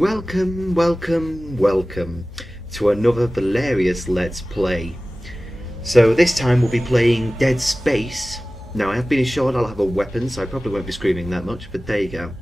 Welcome, welcome, welcome to another Valerius Let's Play. So this time we'll be playing Dead Space. Now I have been assured I'll have a weapon, so I probably won't be screaming that much, but there you go.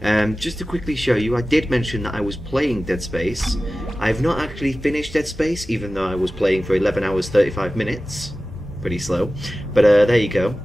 Um, just to quickly show you, I did mention that I was playing Dead Space. I have not actually finished Dead Space, even though I was playing for 11 hours 35 minutes. Pretty slow. But uh, there you go.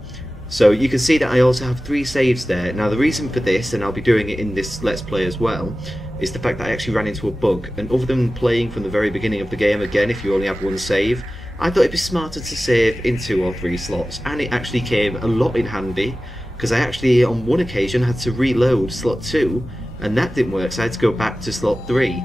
So you can see that I also have three saves there. Now the reason for this, and I'll be doing it in this Let's Play as well, is the fact that I actually ran into a bug. And other than playing from the very beginning of the game again, if you only have one save, I thought it'd be smarter to save in two or three slots. And it actually came a lot in handy, because I actually on one occasion had to reload slot 2, and that didn't work, so I had to go back to slot 3.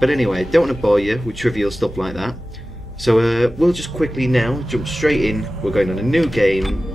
But anyway, don't want to bore you with trivial stuff like that. So uh, we'll just quickly now jump straight in. We're going on a new game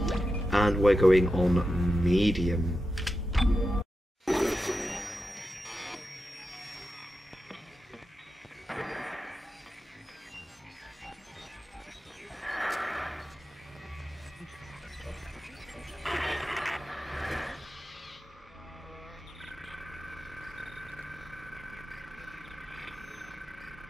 and we're going on medium.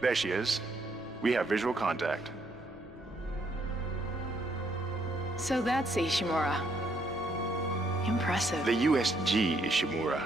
There she is. We have visual contact. So that's Ishimura. Impressive. The USG Ishimura.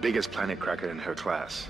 Biggest planet cracker in her class.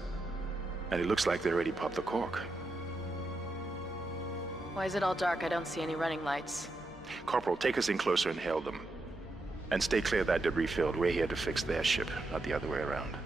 And it looks like they already popped the cork. Why is it all dark? I don't see any running lights. Corporal, take us in closer and hail them. And stay clear of that debris field. We're here to fix their ship, not the other way around.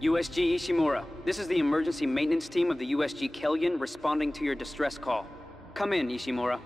USG Ishimura, this is the emergency maintenance team of the USG Kellion responding to your distress call. Come in, Ishimura.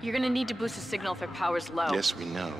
You're gonna need to boost the signal if their power's low. Yes, we know.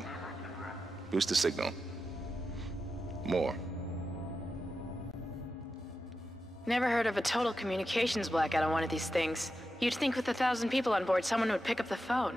Boost the signal. More. Never heard of a total communications blackout on one of these things. You'd think with a thousand people on board, someone would pick up the phone.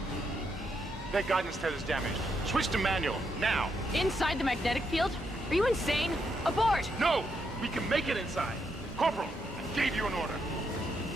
That guidance tether's damaged. Switch to manual, now! Inside the magnetic field? Are you insane? Abort! No! We can make it inside! Corporal, I gave you an order.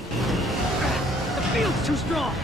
The field's too strong.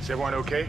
Is everyone okay?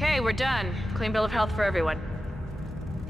Okay, we're done. Clean bill of health for everyone.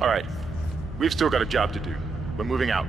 All right. We've still got a job to do. We're moving out.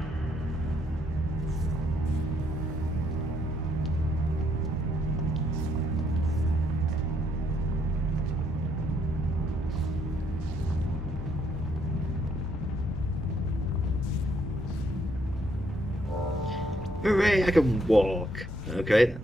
Hooray, I can walk. Okay then.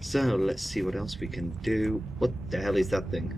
So let's see what else we can do. What the hell is that thing?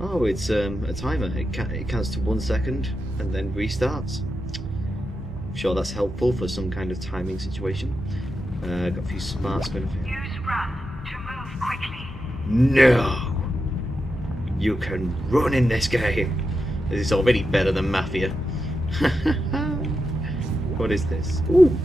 Oh, it's um, a timer. It, ca- it counts to one second and then restarts. I'm sure that's helpful for some kind of timing situation. Uh, got a few smarts benefits. Use run to move quickly. No! You can run in this game! This is already better than Mafia. what is this? Ooh!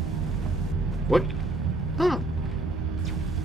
What? Ah!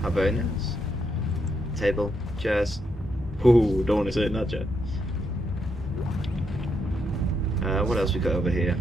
How very nice. Table, chairs. Don't want to say in that chair. Uh, what else we got over here?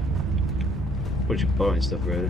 Bunch of boring stuff, really.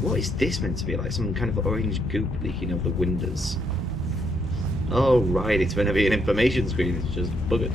What is this meant to be like? Some kind of orange goop leaking over the windows. Oh right, it's meant to be an information screen. It's just buggered.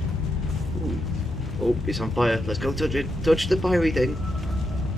Ooh. Oh, it's on fire. Let's go touch it. Touch the fiery thing.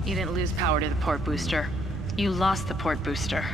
You didn't lose power to the port booster. You lost the port booster.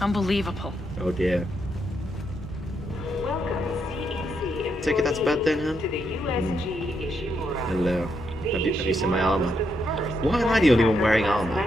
Unbelievable. Oh dear. Welcome, CEC Take it that's bad then, huh? to the USG Ishimura. Hello. The Have you, have you seen my armor? was the first Why am I the only one wearing armor?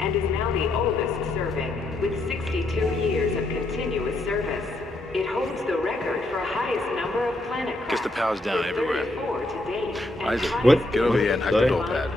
And is now the oldest serving, with 62 years of continuous service. It holds the record for highest number of planet Guess the power's down everywhere. 34 to date, and Isaac, What? Get over here and hack the door pad.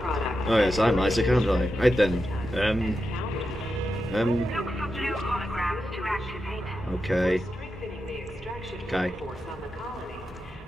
Oh yes, I'm Isaac, aren't I? Right then. Um, um, Look for blue holograms to activate. okay. Strengthening the extraction Okay. force on the colony.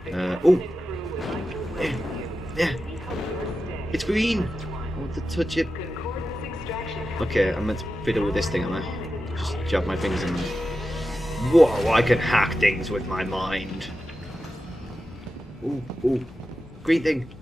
The Uh, captain ooh. and crew would like to Yeah, yeah. We hope your stay It's green. I want to touch it. Okay, I'm meant to fiddle with this thing, am I? Just jab my fingers in there. Whoa, I can hack things with my mind. Ooh, ooh. Green thing.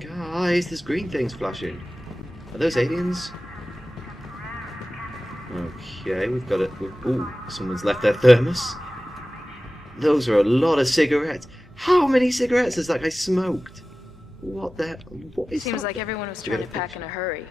Guys, there's green things flashing. Are those aliens? Okay, we've got it. Ooh, someone's left their thermos. Those are a lot of cigarettes. How many cigarettes has that guy smoked? What the? What is Seems that? like everyone was trying to pack in a hurry.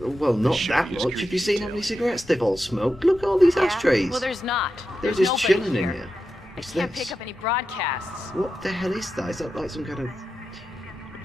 Well, not should that much. Have you seen how many cigarettes they've all smoked? Look at all these ashtrays. Well, there's not. They're There's just nobody chilling in here. here. I What's can't this? pick up any broadcasts. What the hell is that? Is that like some kind of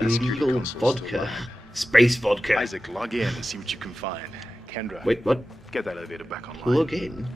illegal console's still vodka? Locked. Space vodka. Isaac, log in and see what you can find. Kendra, Wait, what? get that elevator back online. Log in?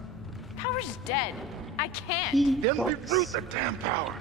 Power's dead. I can't. Then Fox. reroute the damn power.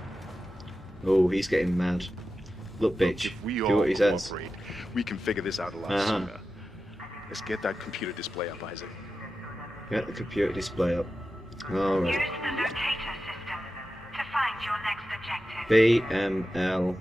Oh, he's getting mad. Look, bitch. If we Do all what he says. we can figure this out a lot Uh-huh. sooner. Let's get that computer display up, Isaac. Get the computer display up. Alright. Use the locator system to find your next objective. BML.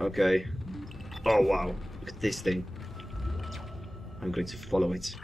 Uh, okay. Oh, wow. Look at this thing. I'm going to follow it.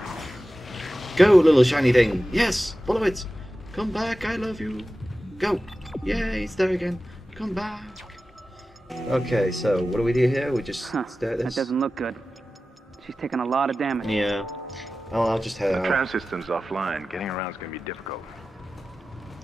Go, little shiny thing. Yes, follow it. Come back, I love you. Go. Yay, it's there again. Come back. Okay, so what do we do here? We just Huh, stare at that doesn't look good. She's taking a lot of damage. Yeah. I'll, I'll just head The out. tram system's offline. Getting around is going to be difficult.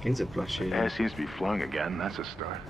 Things are flashing. Air seems to be flowing again. That's a start.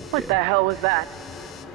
Uh, What the hell was that?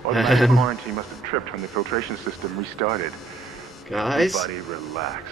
Automatic quarantine must have tripped when the filtration system restarted. Guys, Everybody relax.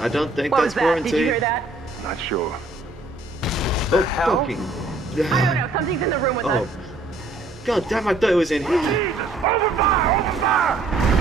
I don't think What that's was that? Did you warranty. hear that? Not sure. Oh, hell? fucking. I don't know. Something's in the room with Oh. us. God damn, I thought it was in here. Jesus! Open fire! Open fire!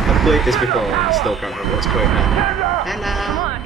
I've played this before and I still can't remember what's going on. Come Hello! on.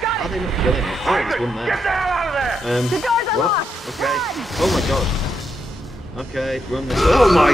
Got Are it. they not killing it? Oh, there's one there. Get the hell out of there! Um, The doors are what? locked. Okay. Run. Oh my god. Okay, run this. Oh my!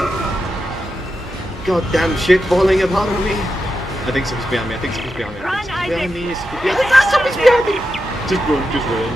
Goddamn shit falling apart on me! I think something's behind me, I think something's behind me. I think Run, something's behind me. It's behind me. Ah, something's behind me! Just run, just run.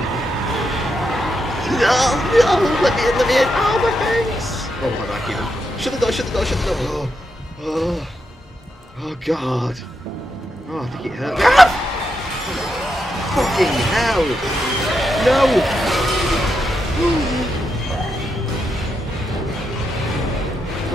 No, no, let me in, let me in. Oh, my face! Oh my god, keep it. Shut the door, shut the door, shut the door. Oh, oh, oh god. Oh, I think it hurt. Ah! Fucking hell! No!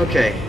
Okay.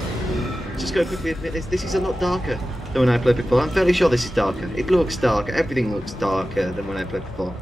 Just go quickly admit this. This is a lot darker than when I played before. I'm fairly sure this is darker. It looks darker. Everything looks darker than when I played before.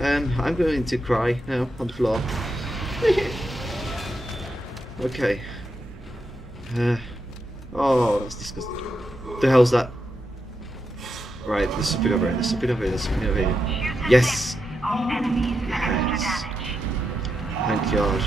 Um, I'm going to cry now on the floor. okay. Uh, oh, that's disgusting. The hell's that? Right, here. There's something over here. There's something over here. Yes. Yes. Thank God.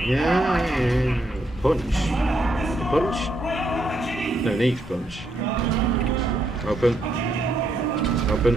Yeah, yeah, yeah. Punch. Punch? No need punch. Open. Open.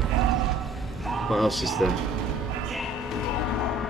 What else is there?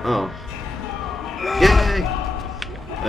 Oh. Yay!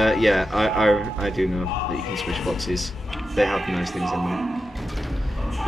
Uh, yeah, I, I, I do know that you can switch boxes. They have nice things in them.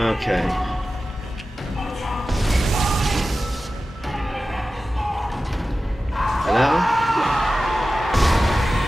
Okay. Hello?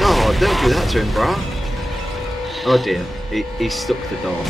Oh, don't do that to him, bro. Oh dear, he, he stuck the door.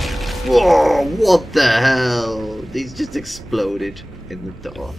Whoa, what the hell? He's just exploded in the door.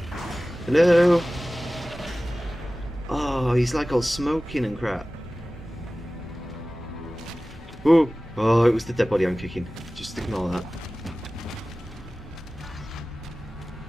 Hello? Oh, he's like all smoking and crap. Ooh. Oh, it was the dead body I'm kicking. Just ignore that.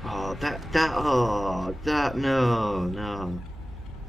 Oh, that, that, oh, that, no, no.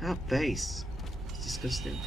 That face. It's disgusting.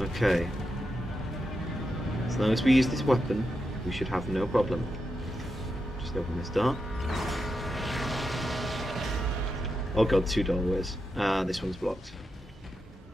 Okay. As long as we use this weapon, we should have no problem. Just open this door. Oh god, two doorways. Ah, this one's blocked.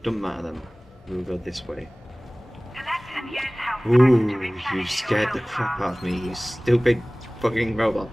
Doesn't matter then. We'll go this way. Ooh, you scared the crap out of me, you stupid fucking robot.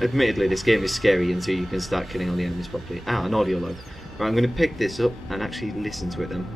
Admittedly, this game is scary until you can start killing all the enemies properly. Ah, an audio log. Right, I'm going to pick this up and actually listen to it then.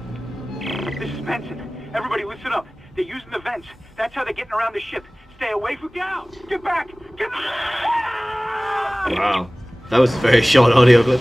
This is Benson. Everybody listen up. They're using the vents. That's how they're getting around the ship. Stay away from... Out! Get back! Get back! Wow, that was a very short audio clip.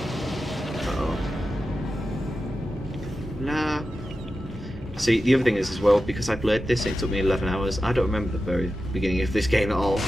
See, the other thing is as well, because I played this, it took me 11 hours. I don't remember the very beginning of this game at all.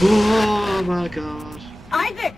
Oh my god. Isaac!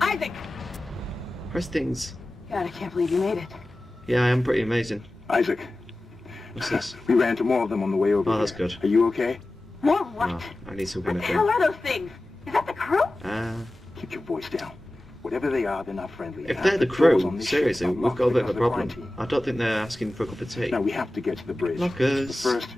Isaac! Press things. God, I can't believe you made it. Yeah, I am pretty amazing. Isaac, What's this? we ran into more of them on the way over Oh, that's here. good. Are you okay? More what? Oh, I need some what kind the hell are those things? Is that the crew? Ah. Keep your voice down. Whatever they are, they're not friendly. If Now, they're the doors crew, seriously, we've got a bit of a problem. quarantine. I don't think they're asking for a cup of tea. Now, we have to get to the bridge. Lockers. But first,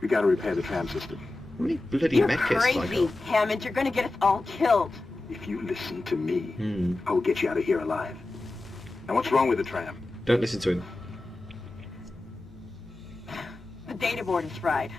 we gotta repair the tram system. How many bloody You're mechas crazy, got? Hammond. You're gonna get us all killed. If you listen to me, Hmm. I will get you out of here alive. Now, what's wrong with the tram? Don't listen to him. The data board is fried,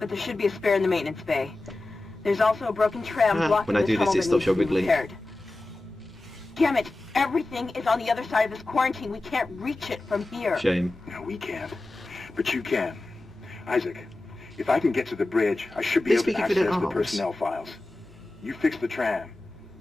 but there should be a spare in the maintenance bay. There's also a broken tram Ah, blocking when I the do this, tunnel it that stops needs your to be wiggling. repaired. Damn it! Everything is on the other side of this quarantine. We can't reach it from here. Shame. No, we can't. But you can. Isaac, if I can get to the bridge, I should be They're able to speaking for access the arms. personnel files. You fix the tram,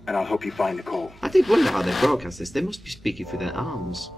and I'll help you find Nicole. I did wonder how they broadcast this. They must be speaking through their arms.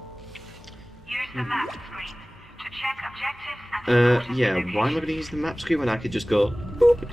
Use the map screen to check objectives and Uh, yeah, why am I going to use the map screen when I could just go... Boop.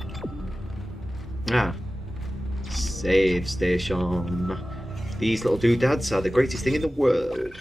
Ah. Save station. These little doodads are the greatest thing in the world.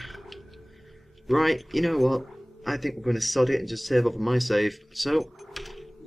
Right, you know what? I think we're going to sod it and just save over my save. So,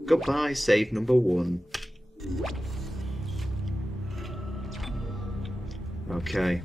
goodbye, save number one. Okay.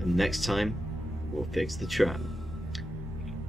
And next time, we'll fix the tram.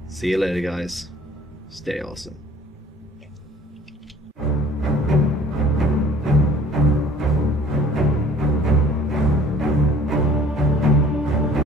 See you later, guys. Stay awesome.